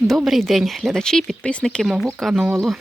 Добрий день, глядачі і підписники мого каналу.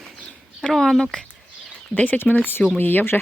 Ранок, 10 минут сьомої. Я вже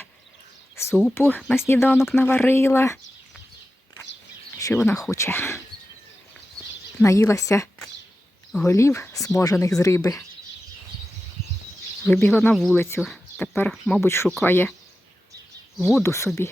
супу на сніданок наварила. Що вона хоче? Наїлася голів смажених з риби. Вибігла на вулицю. Тепер, мабуть, шукає воду собі.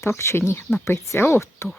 Так чи ні, напиться. Ото.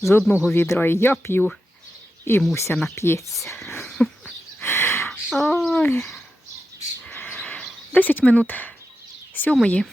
З одного відра і я п'ю, і муся нап'ється. Ой. Десять минут сьомої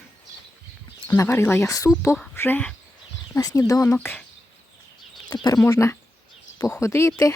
наварила я супу вже на сніданок. Тепер можна походити,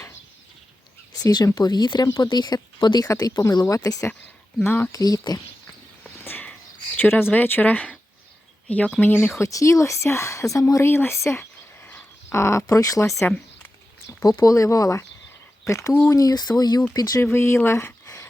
свіжим повітрям подихати, подихати і помилуватися на квіти. Вчора з вечора, як мені не хотілося, заморилася, а пройшлася, пополивала петунію свою підживила.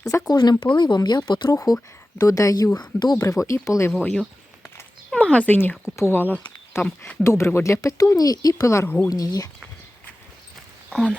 За кожним поливом я потроху додаю добриво і поливаю. В магазині купувала там добриво для петунії і пеларгонії. Он.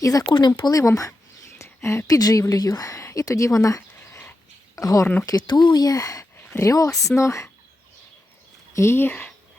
І за кожним поливом е, підживлюю. І тоді вона гарно квітує, рясно і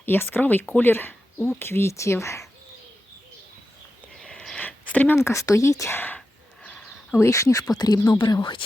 яскравий колір у квітів. Стрімянка стоїть, вишні ж потрібно обривати.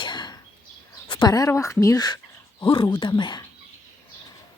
В перервах між городами.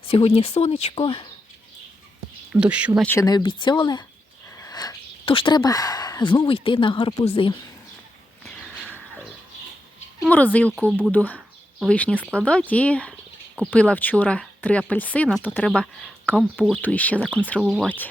Сьогодні сонечко, дощу наче не обіцяли, тож треба знову йти на гарбузи. Морозилку буду вишні складати і купила вчора три апельсина, то треба компоту ще законсервувати.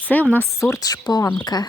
Це в нас сорт шпанка.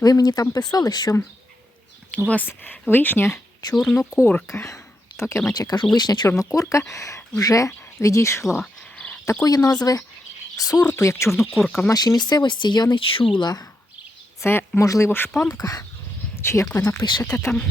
Ви мені там писали, що у вас вишня чорнокорка. Так я наче кажу, вишня чорнокорка вже відійшла. Такої назви сорту, як чорнокорка, в нашій місцевості я не чула. Це, можливо, шпанка? Чи як ви напишете там?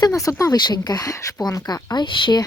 Це в нас одна вишенька шпанка, а ще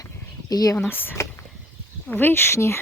є в нас вишні.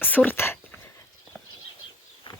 Сорт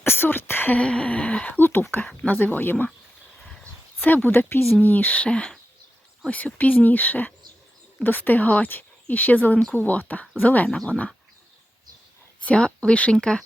сорт е, лутовка називаємо. Це буде пізніше. Ось пізніше достигать. І ще зеленкувата. Зелена вона. Ця вишенька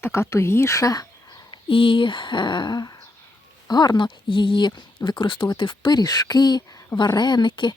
така тугіша і е, гарно її використовувати в пиріжки, вареники.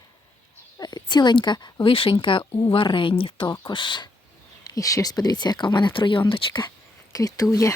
Ціленька вишенька у варенні також. І щось, подивіться, яка в мене трояндочка квітує.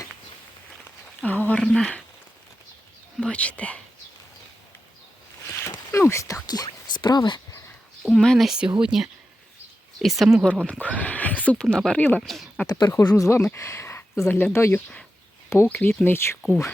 Гарна. Бачите? Ну, ось такі справи у мене сьогодні із самого ранку. Супу наварила, а тепер хожу з вами, заглядаю по квітничку.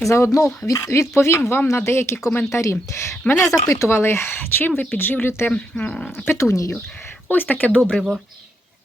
Заодно від, відповім вам на деякі коментарі. Мене запитували, чим ви підживлюєте петунію. Ось таке добриво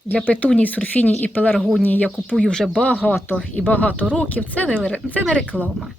для петунії, сурфінії і пеларгонії я купую вже багато і багато років. Це не, це не реклама.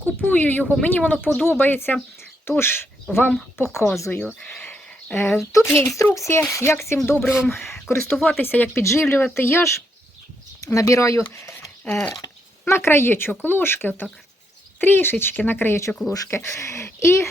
Купую його, мені воно подобається, тож вам показую. Е, Тут є інструкція, як цим добривом користуватися, як підживлювати. Я ж набираю е, на краєчок ложки, отак, трішечки на краєчок ложки, і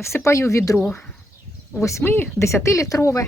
всипаю відро 8-10 літрове,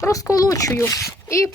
розколочую і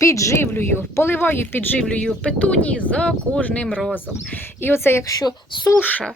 підживлюю, поливаю, підживлюю петунії за кожним разом. І оце якщо суша,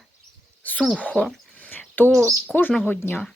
сухо, то кожного дня.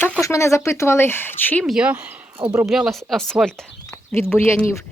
Також мене запитували, чим я обробляла асфальт від бур'янів.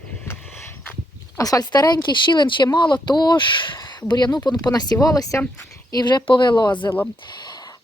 Асфальт старенький, щілин ще мало, тож бур'яну понасівалося і вже повилазило.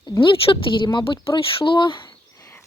Днів чотири, мабуть, пройшло.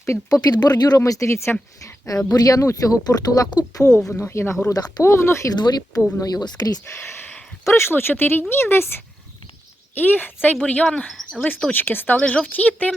Під, попід бордюром, ось дивіться, е, бур'яну цього портулаку повно. І на городах повно, і в дворі повно його скрізь. Пройшло 4 дні десь, і цей бур'ян, листочки стали жовтіти.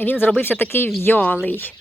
Він зробився такий в'ялий.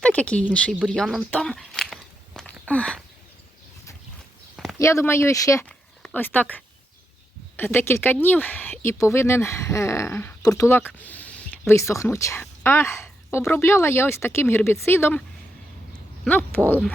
Так як і інший бур'ян он там. Я думаю, ще ось так декілька днів і повинен е, портулак висохнути. А обробляла я ось таким гербіцидом напалм.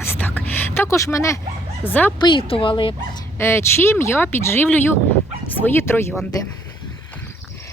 Ось так. Також мене запитували, е, чим я підживлюю свої троянди.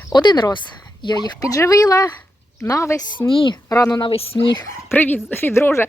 Один раз я їх підживила навесні, рано навесні. Привіт, відроже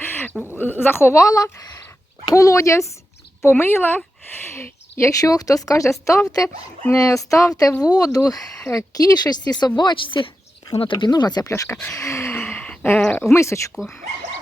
заховала колодязь, помила. Якщо хто скаже, ставте, е, ставте воду е, кішечці, собачці, вона тобі нужна ця пляшка, е, в мисочку.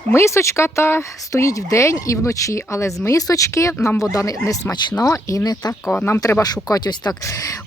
Мисочка та стоїть вдень і вночі, але з мисочки нам вода не, смачна і не така. Нам треба шукати ось так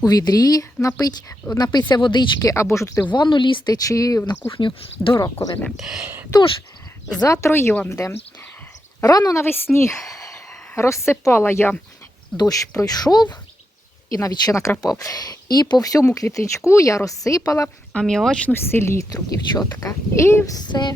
у відрі напить, напитися водички, або ж туди в ванну лізти, чи на кухню до раковини. Тож, за троянди. Рано навесні розсипала я, дощ пройшов і навіть ще накрапав. І по всьому квітничку я розсипала аміачну селітру, дівчатка. І все.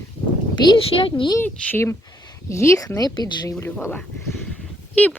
Більш я нічим їх не підживлювала. І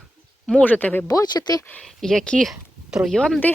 можете ви бачити, які троянди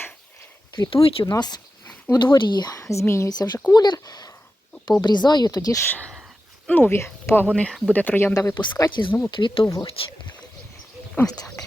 квітують у нас у дворі. Змінюється вже колір, пообрізаю, тоді ж нові пагони буде троянда випускати і знову квітувати. Ось так.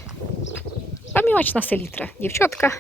Аміачна селітра, дівчатка,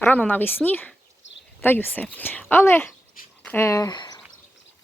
рано навесні, та й усе. Але е,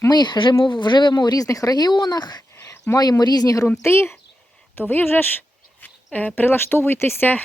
ми живемо, живемо в різних регіонах, маємо різні ґрунти, то ви вже ж е, прилаштовуйтеся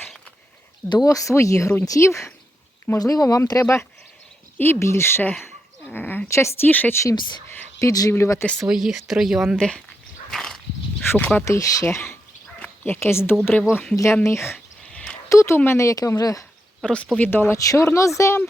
до своїх ґрунтів. Можливо, вам треба і більше, е, частіше чимось підживлювати свої троянди, шукати ще якесь добриво для них. Тут у мене, як я вам вже розповідала, чорнозем,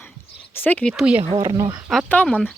все квітує гарно. А там он,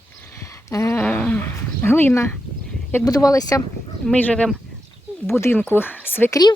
е, глина. Як будувалися, ми живемо в будинку свекрів,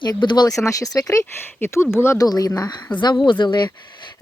як будувалися наші свекри, і тут була долина. Завозили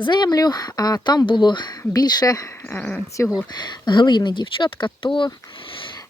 землю, а там було більше е, цього глини дівчатка, то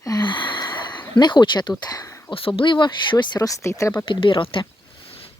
е, не хоче тут особливо щось рости, треба підбирати.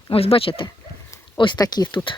Ось бачите, ось такі тут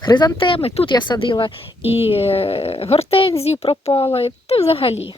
хризантеми. Тут я садила і е, гортензію пропала, та взагалі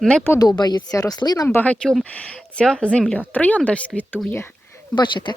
не подобається рослинам багатьом ця земля. Троянда ось квітує. Бачите,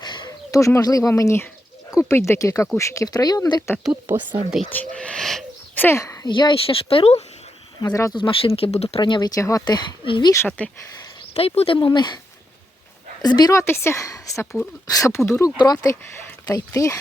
тож, можливо, мені купити декілька кущиків троянди та тут посадити. Все, я ще шперу. Зразу з машинки буду прання витягати і вішати. Та й будемо ми збиратися, сапу, сапу до рук брати та йти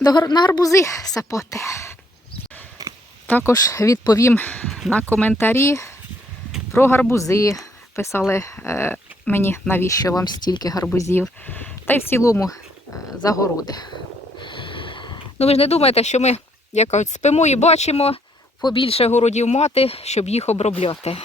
на гарбузи сапати. Також відповім на коментарі про гарбузи. Писали е, мені, навіщо вам стільки гарбузів. Та й в цілому е, загороди. Ну ви ж не думаєте, що ми як кажуть, спимо і бачимо побільше городів мати, щоб їх обробляти.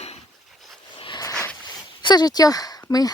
Все життя ми е,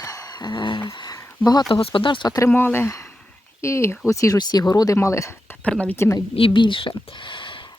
багато господарства тримали, і оці ж усі городи мали тепер навіть і, і більше.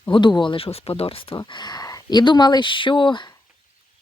Годували ж господарство. І думали, що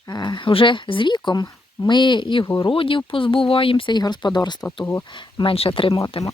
е, вже з віком ми і городів позбуваємося, і господарства того менше триматимо,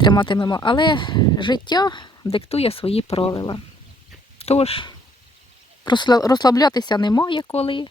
триматимемо. Але життя диктує свої правила. Тож розслаблятися немає коли.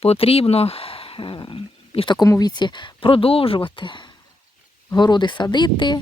Потрібно е, і в такому віці продовжувати городи садити,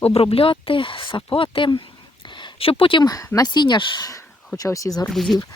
обробляти, сапати, щоб потім насіння ж, хоча всі з гарбузів,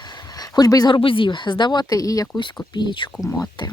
хоч би із гарбузів, здавати і якусь копієчку мати.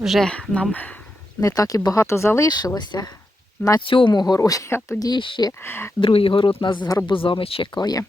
Вже нам не так і багато залишилося на цьому городі, а тоді ще другий город нас з гарбузами чекає.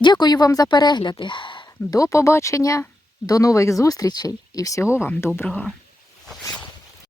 Дякую вам за перегляди. До побачення, до нових зустрічей і всього вам доброго.